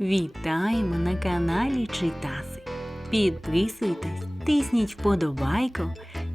Вітаємо на каналі Читаси. Підписуйтесь, тисніть вподобайку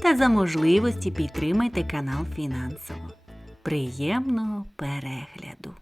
та за можливості підтримайте канал фінансово. Приємного перегляду.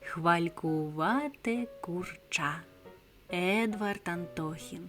Хвалькувате курча Едвард Антохін.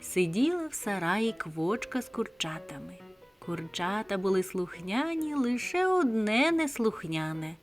Сиділа в сараї квочка з курчатами. Курчата були слухняні, лише одне неслухняне.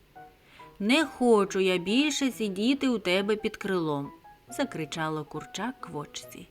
Не хочу я більше сидіти у тебе під крилом, закричало курча квочці.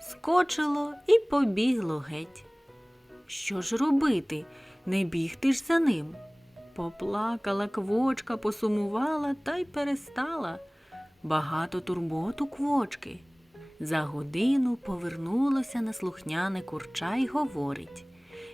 Скочило і побігло геть. Що ж робити? Не бігти ж за ним. Поплакала квочка, посумувала та й перестала. Багато турбот у квочки. За годину повернулося неслухняне курча й говорить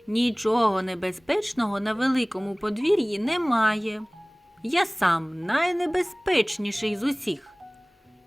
Нічого небезпечного на великому подвір'ї немає. Я сам найнебезпечніший з усіх.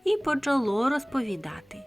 І почало розповідати.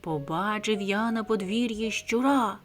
Побачив я на подвір'ї щура,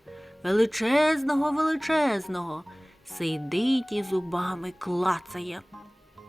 величезного, величезного, сидить і зубами клацає.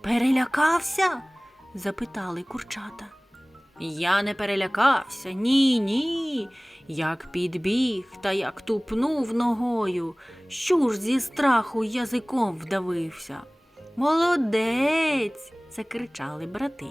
Перелякався? запитали курчата. Я не перелякався, ні, ні. Як підбіг та як тупнув ногою, щур зі страху язиком вдавився. Молодець. закричали брати.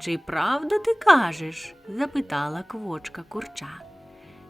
Чи правда ти кажеш? запитала квочка курча.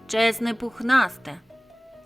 Чесне пухнасте,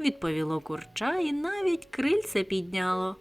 відповіло курча і навіть крильце підняло.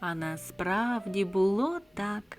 А насправді було так.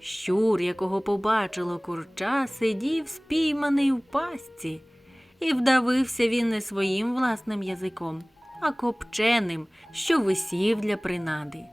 Щур, якого побачило курча, сидів спійманий в пастці, і вдавився він не своїм власним язиком, а копченим, що висів для принади.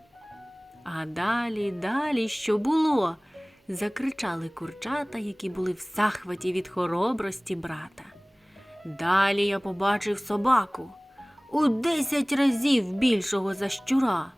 А далі, далі, що було? закричали курчата, які були в захваті від хоробрості брата. Далі я побачив собаку у десять разів більшого за щура.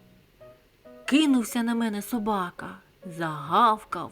Кинувся на мене собака, загавкав,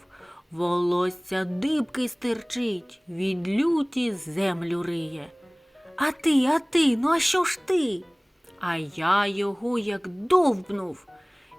волосся дибки стирчить, від люті землю риє. А ти, а ти, ну а що ж ти? А я його як довбнув.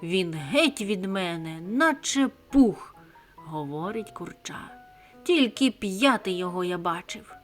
Він геть від мене, наче пух, говорить курча. Тільки п'яти його я бачив.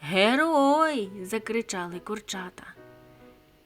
Герой. закричали курчата.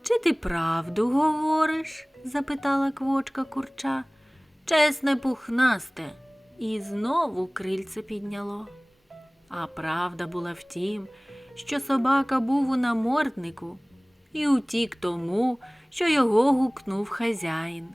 Чи ти правду говориш? запитала квочка курча. Чесне пухнасте. І знову крильце підняло. А правда була в тім, що собака був у наморднику і утік тому, що його гукнув хазяїн.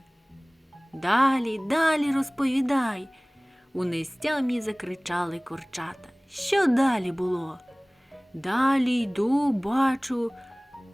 Далі, далі розповідай. У нестямі закричали курчата. Що далі було? Далі йду, бачу,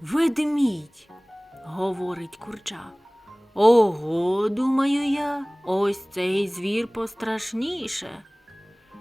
ведмідь, говорить курча. Ого, думаю я, ось цей звір пострашніше.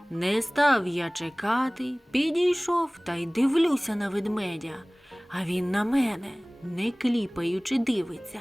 Не став я чекати, підійшов та й дивлюся на ведмедя, а він на мене, не кліпаючи, дивиться.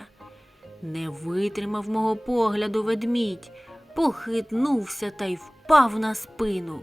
Не витримав мого погляду ведмідь, похитнувся та й впав на спину.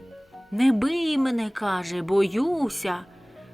Не бий мене, каже, боюся.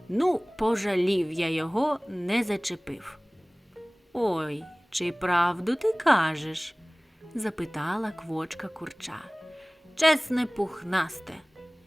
Ну, пожалів я його, не зачепив. Ой, чи правду ти кажеш? запитала квочка курча. Чесне пухнасте,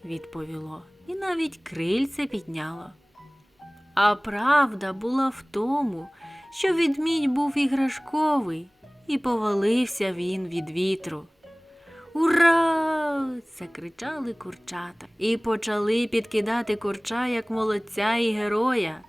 відповіло, і навіть крильце підняло. А правда була в тому, що відмідь був іграшковий, і повалився він від вітру. Ура! закричали курчата і почали підкидати курча як молодця і героя.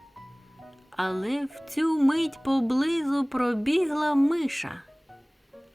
Але в цю мить поблизу пробігла миша.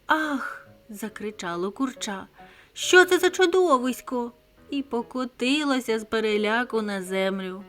Ах, закричало курча, що це за чудовисько? І покотилося з переляку на землю.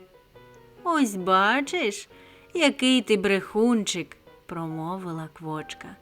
Ось бачиш, який ти брехунчик, промовила квочка.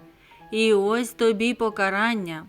І ось тобі покарання.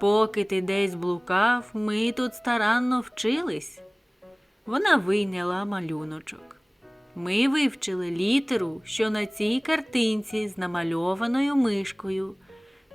Поки ти десь блукав, ми тут старанно вчились. Вона вийняла малюночок. Ми вивчили літеру, що на цій картинці з намальованою мишкою,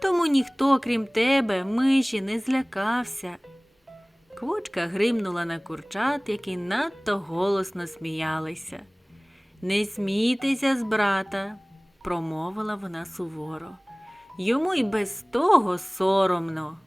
тому ніхто, крім тебе, миші не злякався. Квочка гримнула на курчат, які надто голосно сміялися. Не смійтеся з брата, промовила вона суворо. Йому й без того соромно.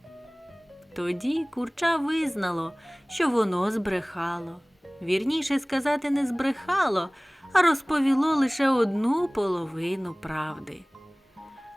Тоді курча визнало, що воно збрехало. Вірніше сказати, не збрехало, а розповіло лише одну половину правди.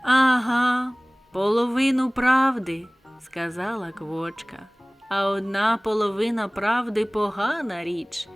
Ага, половину правди, сказала квочка. А одна половина правди погана річ.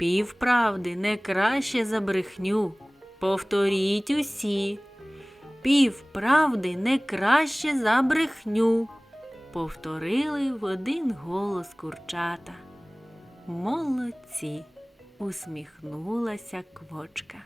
Півправди не краще за брехню. Повторіть усі. Півправди не краще за брехню. Повторили в один голос курчата. Молодці, усміхнулася квочка.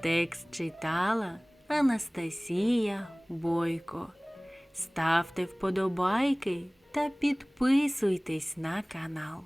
Текст читала Анастасія Бойко. Ставте вподобайки та підписуйтесь на канал.